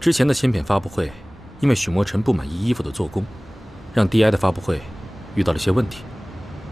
之前的新品发布会，因为许墨尘不满意衣服的做工，让 DI 的发布会遇到了些问题。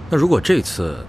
那如果这次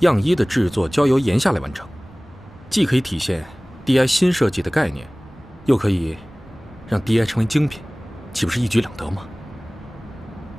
样衣的制作交由炎夏来完成，既可以体现 DI 新设计的概念，又可以让 DI 成为精品，岂不是一举两得吗？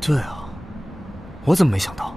对啊，我怎么没想到，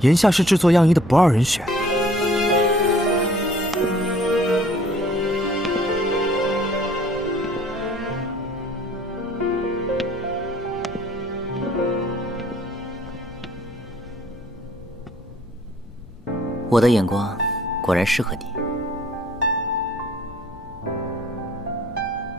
炎夏是制作样衣的不二人选。我的眼光果然适合你。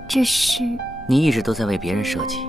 这是你一直都在为别人设计，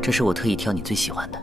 这是我特意挑你最喜欢的。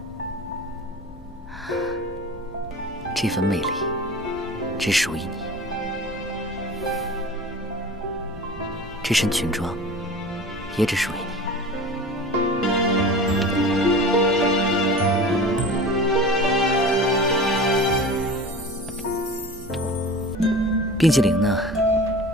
这份魅力只属于你，这身裙装也只属于你。冰淇淋呢，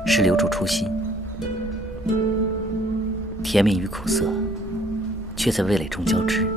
是留住初心，甜蜜与苦涩，却在味蕾中交织。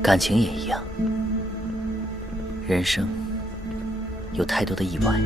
感情也一样，人生有太多的意外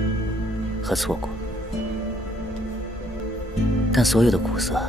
和错过，但所有的苦涩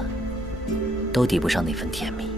都抵不上那份甜蜜。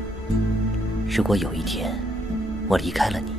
如果有一天我离开了你，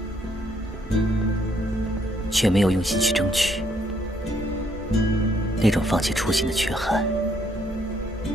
却没有用心去争取，那种放弃初心的缺憾，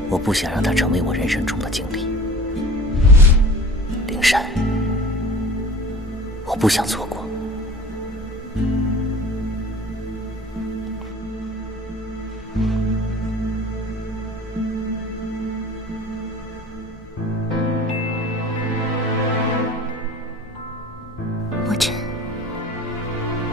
我不想让它成为我人生中的经历。灵山，我不想错过。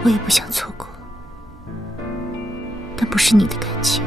我也不想错过，但不是你的感情，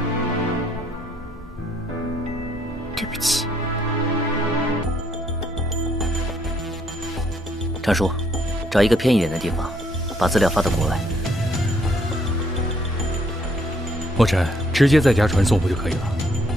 对不起。张叔，找一个偏一点的地方，把资料发到国外。墨尘，直接在家传送不就可以了？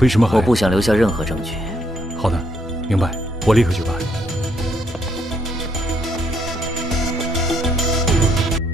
为什么还……我不想留下任何证据。好的，明白，我立刻去办。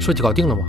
设计搞定了吗？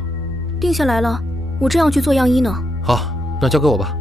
定下来了，我正要去做样衣呢。好，那交给我吧。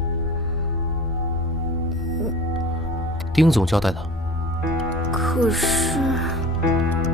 丁总交代的。可是，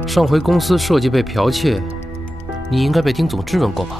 上回公司设计被剽窃，你应该被丁总质问过吧？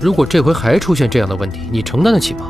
如果这回还出现这样的问题，你承担得起吗？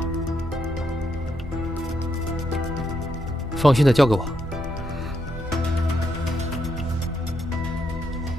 放心的交给我。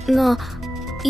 那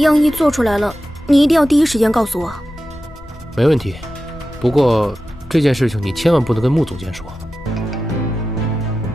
样衣做出来了，你一定要第一时间告诉我。没问题，不过这件事情你千万不能跟穆总监说。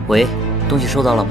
喂，东西收到了吗？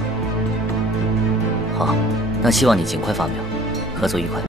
好，那希望你尽快发表，合作愉快。